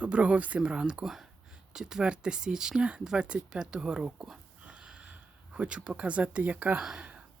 Доброго всім ранку. 4 січня 25 року. Хочу показати, яка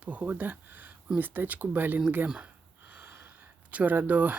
погода у містечку Белінгем. Вчора до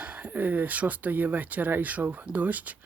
6 вечора йшов дощ,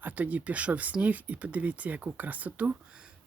а тоді пішов сніг, і подивіться, яку красоту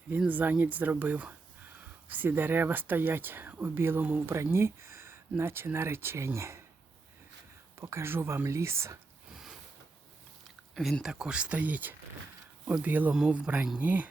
він за ніч зробив. Всі дерева стоять у білому вбранні, наче наречені. Покажу вам ліс. Він також стоїть у білому вбранні.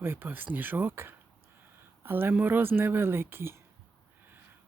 Випав сніжок, але мороз невеликий.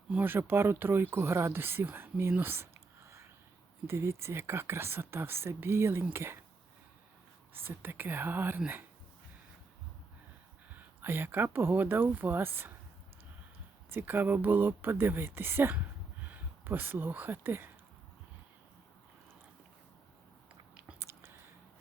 Може пару-тройку градусів мінус. Дивіться, яка красота, все біленьке, все таке гарне. А яка погода у вас? Цікаво було б подивитися, послухати.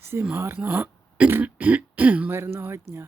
Всім гарного мирного дня.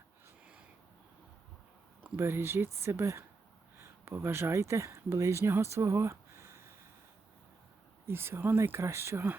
Бережіть себе, поважайте ближнього свого і всього найкращого.